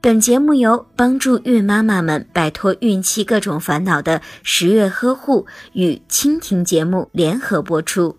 本节目由帮助孕妈妈们摆脱孕期各种烦恼的十月呵护与蜻蜓节目联合播出。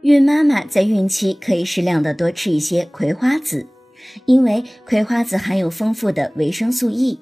孕妈妈在孕期可以适量的多吃一些葵花籽，因为葵花籽含有丰富的维生素 E，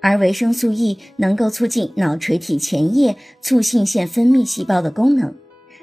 而维生素 E 能够促进脑垂体前叶促性腺分泌细胞的功能，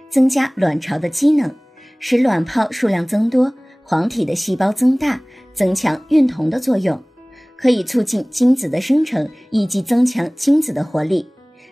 增加卵巢的机能，使卵泡数量增多。黄体的细胞增大，增强孕酮的作用，可以促进精子的生成以及增强精子的活力。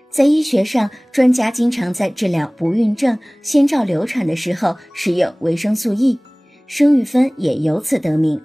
在医学上，专家经常在治疗不孕症、先兆流产的时候使用维生素 E，生育酚也由此得名。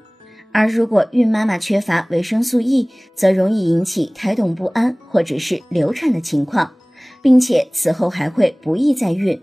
而如果孕妈妈缺乏维生素 E，则容易引起胎动不安或者是流产的情况，并且此后还会不易再孕。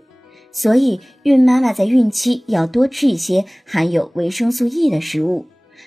所以，孕妈妈在孕期要多吃一些含有维生素 E 的食物，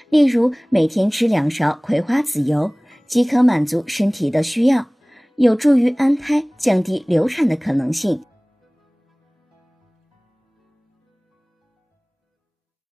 例如每天吃两勺葵花籽油，即可满足身体的需要，有助于安胎，降低流产的可能性。